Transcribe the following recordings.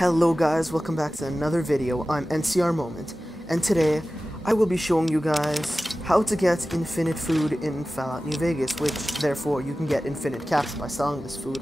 Hello guys, welcome back to another video. I'm NCR Moment, and today I will be showing you guys how to get infinite food in Fallout New Vegas, which therefore you can get infinite caps by selling this food.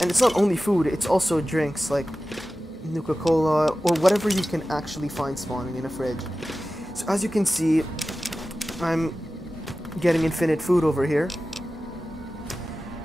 And it's not only food, it's also drinks like Nuka-Cola or whatever you can actually find spawning in a fridge. So as you can see, I'm getting infinite food over here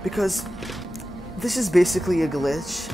because this is basically a glitch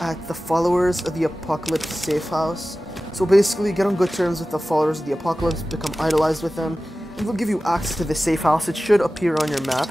at the followers of the Apocalypse safe house. So basically, get on good terms with the followers of the Apocalypse, become idolized with them, and they'll give you access to the safe house. It should appear on your map.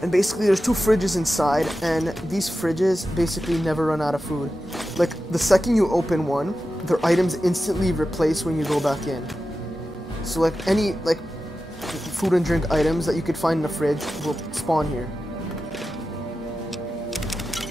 And basically, there's two fridges inside, and these fridges basically never run out of food. Like, the second you open one, their items instantly replace when you go back in. So, like, any, like, food and drink items that you could find in the fridge will spawn here.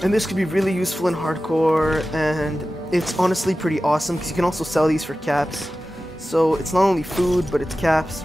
And this could be really useful in hardcore, and it's honestly pretty awesome because you can also sell these for caps. So it's not only food, but it's caps.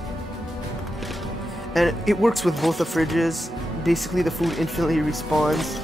And it works with both the fridges. Basically, the food infinitely respawns.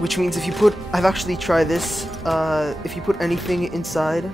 Which means if you put, I've actually tried this, uh, if you put anything inside,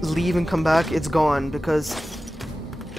leave and come back, it's gone because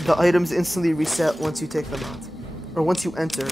the items instantly reset once you take them out. Or once you enter,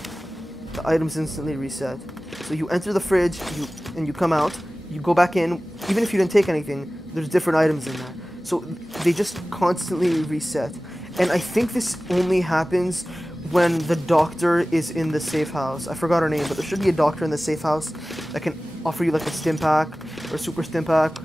the items instantly reset. So you enter the fridge, you and you come out, you go back in, even if you didn't take anything, there's different items in there. So they just constantly reset. And I think this only happens when the doctor is in the safe house. I forgot her name, but there should be a doctor in the safe house that can offer you like a Stimpak or a super Stimpak.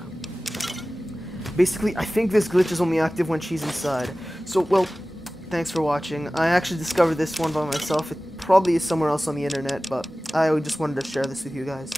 Basically, I think this glitch is only active when she's inside. So, well, thanks for watching. I actually discovered this one by myself. It probably is somewhere else on the internet, but I just wanted to share this with you guys.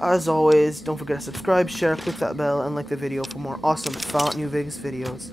As always, don't forget to subscribe, share, click that bell, and like the video for more awesome Fallout New Vegas videos.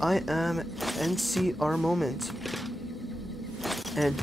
I am NCR Moment. And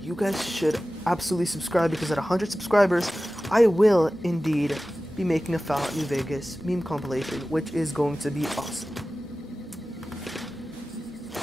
you guys should absolutely subscribe because at 100 subscribers, I will indeed be making a Fallout New Vegas meme compilation, which is going to be awesome.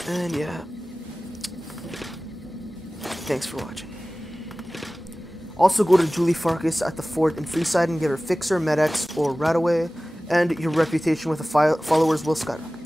And yeah. Thanks for watching. Also go to Julie Farkas at the fort in Freeside and get her Fixer, Med-X, or Radaway, and your reputation with the followers will skyrocket.